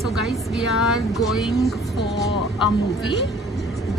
so guys we are going for a movie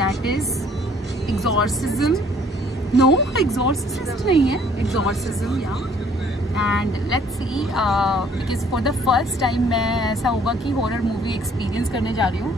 that is exorcism no exorcist नहीं है exorcism yeah and let's see uh, because for the first time मैं ऐसा होगा कि horror movie experience करने जा रही हूँ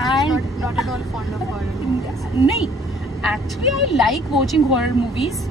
and Not, not at all fond of horror. नहीं actually I like watching horror movies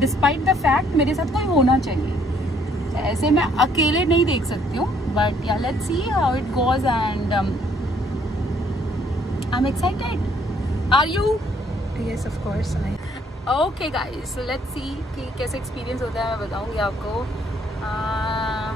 despite the fact मेरे साथ कोई होना चाहिए ऐसे मैं अकेले नहीं देख सकती हूँ बट या let's see how it goes and I am excited are you Yes, of course. I. Okay guys let's see कि कैसे एक्सपीरियंस होता है मैं बताऊँगी आपको। हाँ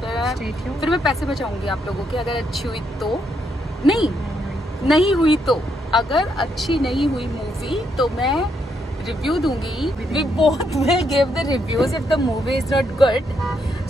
फिर फिर मैं पैसे बचाऊँगी आप लोगों के अगर अच्छी हुई तो। नहीं नहीं हुई तो। अगर अच्छी नहीं हुई मूवी तो मैं रिव्यू दूँगी। We both will give the reviews if the movie is not good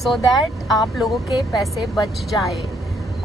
so that आप लोगों के पैसे बच जाए।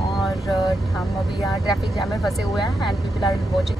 और uh, हम अभी यहाँ ट्रैफ़िक जैम में फंसे हुए हैं and people are watching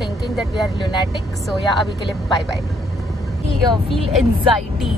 thinking that we are lunatic so या अभी के लिए bye bye feel anxiety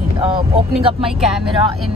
opening up my camera in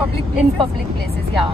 public in public places या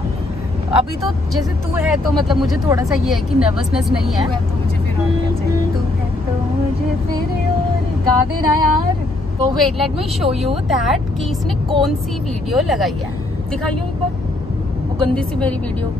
अभी तो जैसे तू है तो मतलब मुझे थोड़ा सा ये है कि नर्वसनेस नहीं है। तो मुझे फिर गा देना यार तो wait let me show you that कि इसने कौन सी वीडियो लगाई है दिखाइयो एक बार वो गंदी सी मेरी video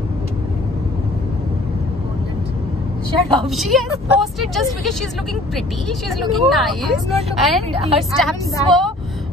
Shut up. She has posted just because she's looking pretty. She's looking No, nice, looking and pretty. her I steps mean, that-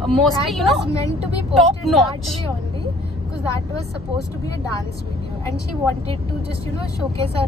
were mostly, you know, meant to be top notch. that only because that was supposed to be a dance video and she wanted to just you know showcase her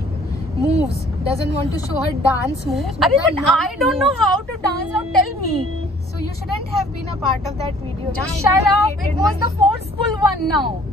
moves doesn't want to show her dance moves her but I don't know how to dance. Now tell me. so you shouldn't have been a part of that video Just shut up. It was the forceful one now.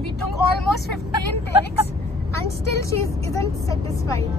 we took almost 15 takes and still she isn't satisfied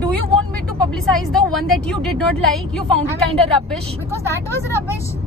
Do you want me to publicize the one that you did not like? You found I it kind of rubbish. because that was rubbish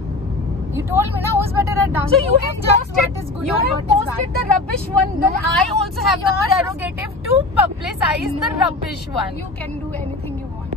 you told me now who's better at dancing So you have posted, what is good you have posted the rubbish one. No, I also have the prerogative to publicize no, the rubbish one. you can do anything you want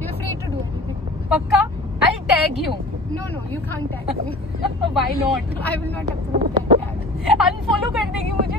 you're free to do anything Pakka, I'll tag you. no no you can't tag me Why not? I will not approve that tag. Unfollow कर देगी मुझे.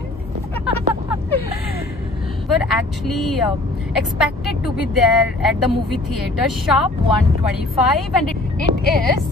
Were actually uh, expected to be there at the movie theater sharp 125 and it, it is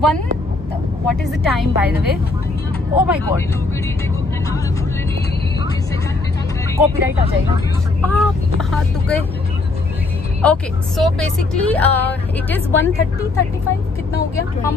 one what is the time by the way? Oh my god. Copyright आ जाएगा। हाथ दुख गए okay so basically it is 130 35 कितना हो गया? हम.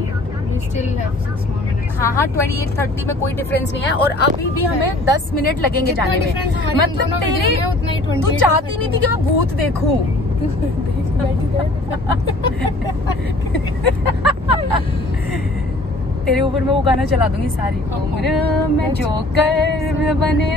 हाँ हाँ ट्वेंटी एट थर्टी में कोई डिफरेंस नहीं है और अभी भी हमें दस मिनट लगेंगे जाने में। मतलब तेरे video में उतना 28 तू चाहती नहीं थी कि मैं भूत देखूँ। तेरे ऊपर मैं वो गाना चला दूँगी सारी उम्र मैं जोकर बने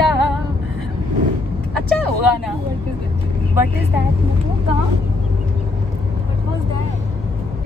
रहा अच्छा है वो गाना। बट इज़ दैट मतलब कहाँ?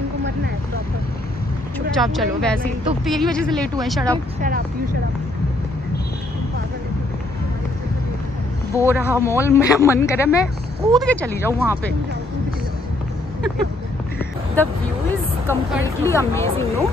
इनको मरना है प्रॉपर चुपचाप चलो वैसे तो तेरी वजह से लेट हुए शराब शट अप यू शट वो रहा मॉल मेरा मन करे मैं कूद के चली जाऊँ वहाँ पे। The view is completely amazing no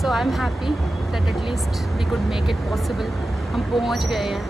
so I am happy that at least we could make it possible हम पहुँच गए हैं।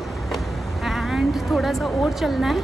एंड थोड़ा सा और चलना है।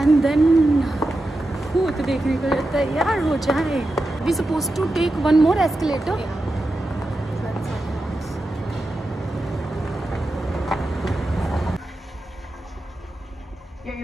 एंड देन भूत देखने को तैयार हो जाए। We suppose to take one more escalator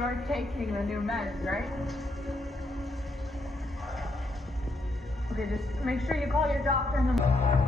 You're taking the new meds, right? Okay, just make sure you call your doctor in the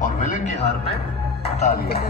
और विलन की हार पे तालियाँ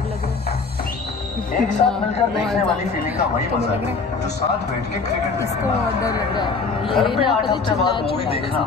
एक साथ मिलकर देखने वाली फीलिंग का वही मज़ा है। जो साथ बैठ के क्रिकेट देखने और लग रहा है। घर ये पे आठ हफ़्ते बाद मूवी देखना।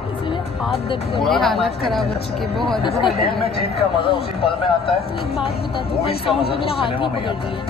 हाथ दर्द कर पूरा रहा हालत खराब हो चुकी है। बहुत बहुत गेम में जीत का मज़ा उसी पल में आता है। एक बात बता दूँ मेरा तो हाथ सिनेमा नहीं में पकड़ आता रही है।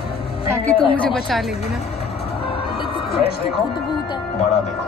ताकि तू मुझे बचा लेगी ना। देख। देखो। है। बड़ा देखो।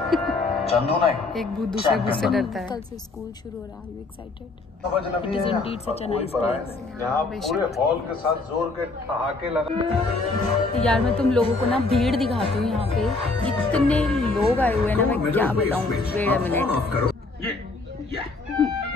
चंदू नहीं। एक भूत दूसरे भूत से डरता है। कल से स्कूल शुरू हो रहा है। एक्साइटेड समझ लगी It is indeed such a कोई nice पराया place. नहीं। यहाँ पूरे हॉल के साथ ज़ोर के ठहाके लगा यार मैं तुम लोगों को ना भीड़ दिखाती हूँ यहाँ पे। इतने लोग आए हुए हैं ना मैं क्या बताऊँ? वेट अ मिनट ये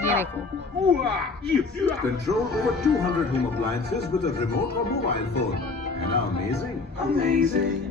देखो। Control over 200 home appliances with a remote or mobile phone. ना amazing amazing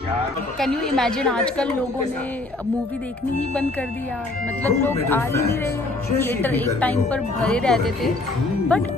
can you imagine आजकल लोगों ने मूवी देखनी ही बंद कर दिया मतलब लोग आ ही नहीं रहे। थिएटर एक टाइम पर भरे रहते थे। बट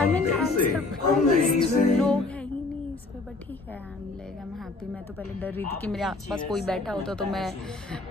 आई मीन लोग हैं ही नहीं इस पे बट ठीक है I am like I am happy मैं तो पहले डर रही थी कि मेरे आसपास कोई बैठा होता तो मैं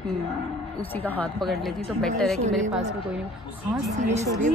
हम्म, उसी का हाथ पकड़ लेती तो बेटर है कि मेरे पास भी कोई नहीं। हाँ seriously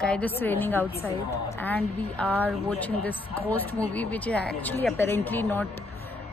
guide is raining outside and we are watching this ghost movie which is actually apparently not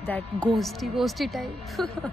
that ghosty ghosty type.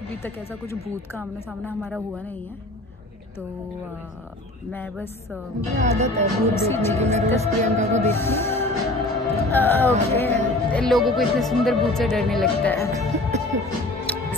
अभी तक ऐसा कुछ भूत का आमना सामना हमारा हुआ नहीं है। तो आ, मैं बस आदत है भूत देखने की। मैं रोज प्रियंका को देखती हूँ। लोगों को इतने सुंदर भूत से डरने लगता है।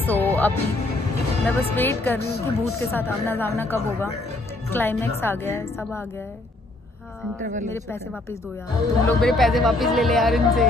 सो so, अभी मैं बस वेट कर रही हूँ कि भूत के साथ आमना सामना कब होगा। क्लाइमैक्स आ गया है सब आ गया है। हाँ, Interval मेरे पैसे वापस दो यार। तुम लोग मेरे पैसे वापस ले ले यार इनसे।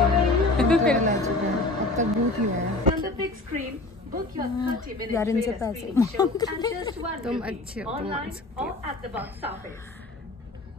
इंटरवल आ चुका है। अब तक screen, 30 minute यार इनसे पैसे तुम अच्छे हो.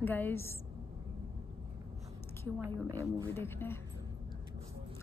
गाइस क्यों आई हो मैं मूवी देखने?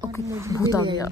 ओके भूत आ गया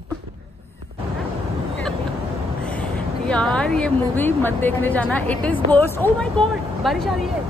यार, ये मूवी मत देखने जाना। It is worse oh my god बारिश आ रही है।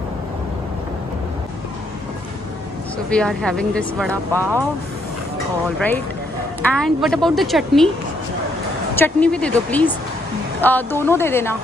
So we are having this vada pav all right and what about the chutney chutney भी दे दो प्लीज़ दोनों दे देना।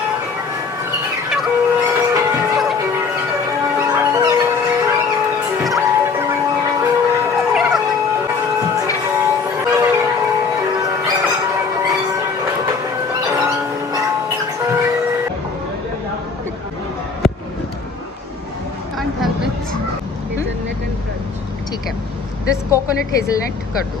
दिस कोकोनट हेजलनट कर दो।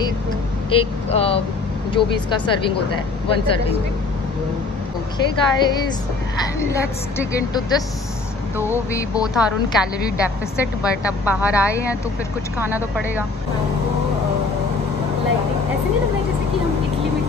एक एक आ, जो भी इसका सर्विंग होता है one serving okay guys and let's dig into this though we both are on calorie deficit but अब बाहर आए हैं तो फिर कुछ खाना तो पड़ेगा। ऐसे नहीं लग जैसे कि हम इटली में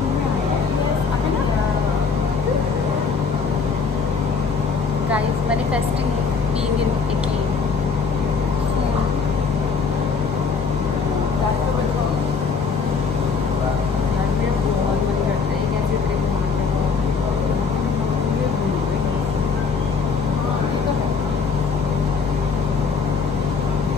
गाइस मैंने फेस्टिंग बीइंग इन